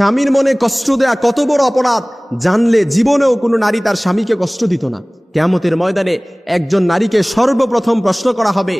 স্বামীর মনে কষ্ট দেয়া কত বড় অপরাধ, জানলে জীবনেও কোনো নারী তার স্বামীকে কষ্ট দিত না। কেয়ামতের ময়দানে একজন নারীকে সর্বপ্রথম প্রশ্ন করা হবে,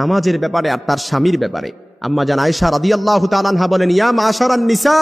নামাজের ব্যাপারে আর তার স্বামীর ব্যাপারে। আম্মা জান আয়সা রাদিয়াল্লাহ তালানহা বলেন, ইয়া মাশারান নিসা,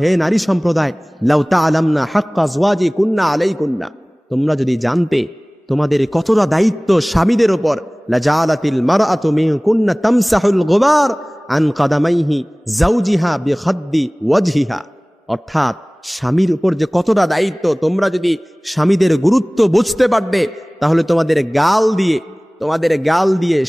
হে নারী সম্প্রদায়, লাউ তাআলামনা হাক্কা জওয়াজি কুন্না আলাই কুন্না তোমরা যদি জানতে তোমাদের কতটা দায়িত্ব স্বামীদের ওপর, লাজালাতিল মারআতু মিনকুন্না তামসাহুল গুবার আন কাদামাইহি জাওজিহা বিখাদ্দি ওয়াজহিহা। অর্থাৎ স্বামীর উপর যে কতটা দায়িত্ব, তোমরা যদি স্বামীদের গুরুত্ব বুঝতে পারবে তাহলে তোমাদের গাল দিয়ে, তোমাদের গাল দিয়ে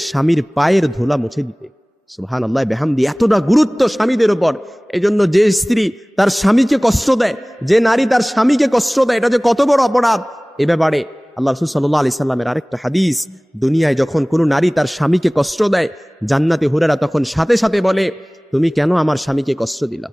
স্বামীর পায়ের ধুলা মুছে দিতে। সুহান আল্লাহ বেহামদি, এতটা গুরুত্ব স্বামীদের উপর। এই জন্য যে স্ত্রী তার স্বামীকে কষ্ট দেয়, যে নারী তার স্বামীকে কষ্ট দেয়, এটা যে কত বড় অপরাধ। এ ব্যাপারে আল্লাহ রসুল সাল্লাহ আলি সাল্লামের আরেকটা হাদিস, দুনিয়ায় যখন কোনো নারী তার স্বামীকে কষ্ট দেয়, জান্নাতে হুরেরা তখন সাথে সাথে বলে, তুমি কেন আমার স্বামীকে কষ্ট দিলা?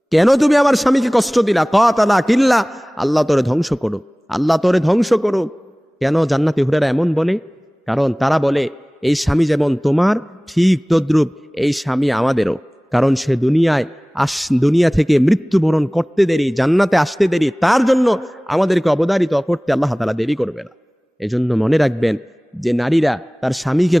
কেন তুমি আমার স্বামীকে কষ্ট দিলা? কালা কিল্লা। আল্লাহ তোরে ধ্বংস করুক। আল্লাহ তোরে ধ্বংস করুক। কেন জান্নাতি হুরেরা এমন বলে? কারণ তারা বলে, এই স্বামী যেমন তোমার, ঠিক তদ্রুপ এই স্বামী আমাদেরও। কারণ সে দুনিয়ায় আস, দুনিয়া থেকে মৃত্যুবরণ করতে দেরি, জান্নাতে আসতে দেরি। তার জন্য আমাদেরকে অবদারিত করতে আল্লাহ তালা দেরি করবে না। এজন্য মনে রাখবেন যে নারীরা তার স্বামীকে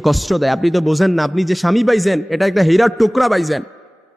কষ্ট দেয়। আপনি তো বোঝেন না, আপনি যে স্বামী পাইছেন, এটা একটা হীরার টুকরা পাইছেন।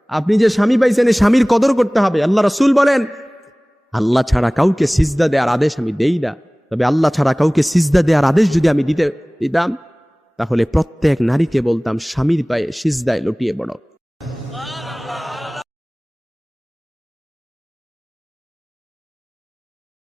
আপনি যে স্বামী পাইছেন এই স্বামীর কদর করতে হবে। আল্লাহ রসুল বলেন, আল্লাহ ছাড়া কাউকে সিজদা দেওয়ার আদেশ আমি দেই না। তবে আল্লাহ ছাড়া কাউকে সিজদা দেওয়ার আদেশ যদি আমি দিতে, দিতাম, তাহলে প্রত্যেক নারীকে বলতাম, স্বামীর পায়ে সিজদায় লটিয়ে পড়ো।